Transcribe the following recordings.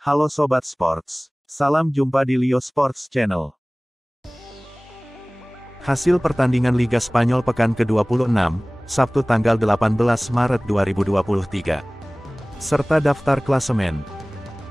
Halo Sobat Sports. Salam jumpa di Leo Sports Channel. Hasil pertandingan Liga Spanyol pekan ke-26, Sabtu tanggal 18 Maret 2023. Serta daftar klasemen,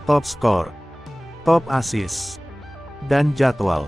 top skor, top assist, dan jadwal.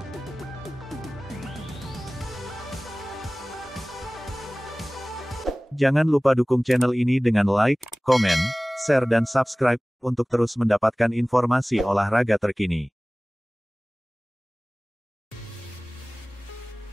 Jangan lupa dukung channel ini dengan like, komen, share dan subscribe, untuk terus mendapatkan informasi olahraga terkini.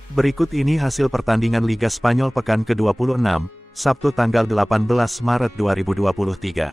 Berikut ini hasil pertandingan Liga Spanyol pekan ke-26, Sabtu tanggal 18 Maret 2023.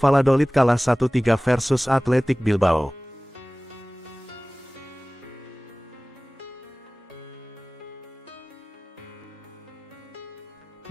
Valladolid kalah 1-3 versus Athletic Bilbao.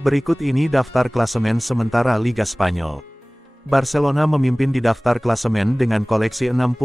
Berikut ini daftar klasemen sementara Liga Spanyol. Barcelona memimpin di daftar klasemen dengan koleksi 65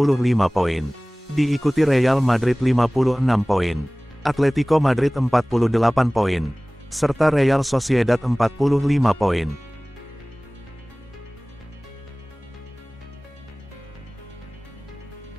poin. Diikuti Real Madrid 56 poin. Atletico Madrid 48 poin. Serta Real Sociedad 45 poin.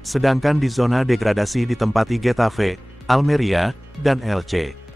Sedangkan di zona degradasi ditempati Getafe, Almeria, dan Elche.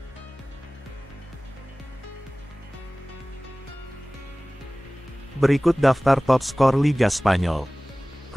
Berikut daftar top skor Liga Spanyol.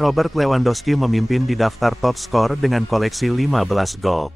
Robert Lewandowski memimpin di daftar top skor dengan koleksi 15 gol.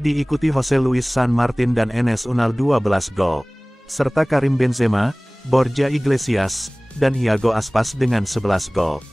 Diikuti Jose Luis San Martin dan Enes Unal 12 gol. Serta Karim Benzema, Borja Iglesias, dan Iago Aspas dengan 11 gol.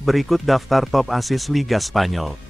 Berikut daftar top asis Liga Spanyol.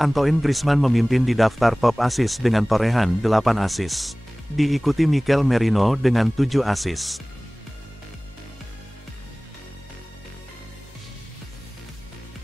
Antoine Griezmann memimpin di daftar top asis dengan torehan 8 asis. Diikuti Mikel Merino dengan 7 asis.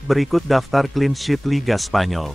Berikut daftar clean sheet Liga Spanyol.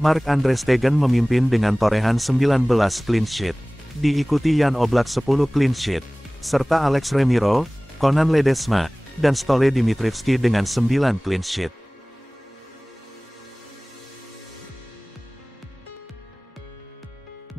Mark Andres Stegen memimpin dengan torehan 19 clean sheet. Diikuti Jan Oblak 10 clean sheet. Serta Alex Remiro, Conan Ledesma, dan Stole Dimitrivski dengan 9 clean sheet.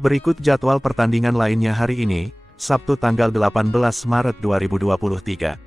Berikut jadwal pertandingan lainnya hari ini, Sabtu tanggal 18 Maret 2023.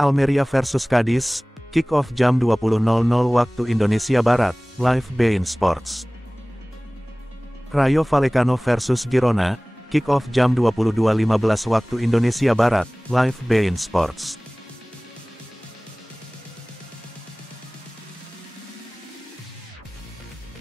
Almeria versus Cadiz, kick-off jam 20.00 waktu Indonesia Barat, live Bein Sports. Rayo Vallecano versus Girona, kick-off jam 22.15 waktu Indonesia Barat, live Bein Sports.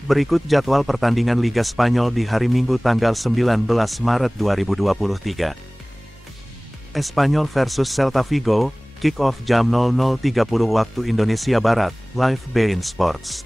Berikut jadwal pertandingan Liga Spanyol di hari Minggu tanggal 19 Maret 2023. Espanyol versus Celta Vigo, kick-off jam 00.30 waktu Indonesia Barat, live Bein Sports.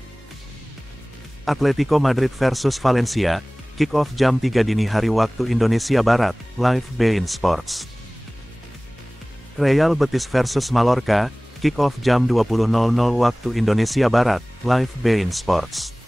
Atletico Madrid versus Valencia, kick-off jam 3 dini hari waktu Indonesia Barat, live Bein Sports. Real Betis versus Mallorca, kick-off jam 20.00 waktu Indonesia Barat, live Bein Sports.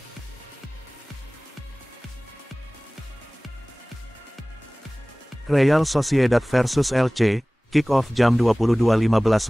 Real Sociedad versus LC, kick-off jam 22.15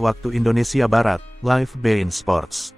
waktu Indonesia Barat, live Bein Sports.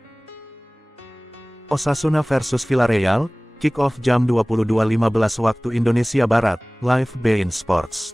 Osasuna versus Villarreal, kick-off jam 22.15 waktu Indonesia Barat, live Bein Sports.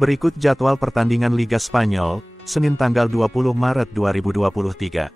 Berikut jadwal pertandingan Liga Spanyol, Senin tanggal 20 Maret 2023.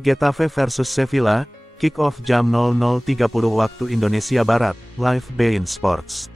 Getafe versus Sevilla, Kick-off jam 00.30 waktu Indonesia Barat, live Bein Sports.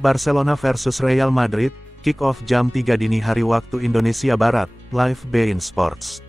Barcelona versus Real Madrid, kick-off jam 3 dini hari waktu Indonesia Barat, live Bein Sports.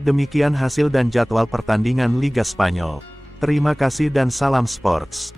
Demikian hasil dan jadwal pertandingan Liga Spanyol. Terima kasih dan salam sports.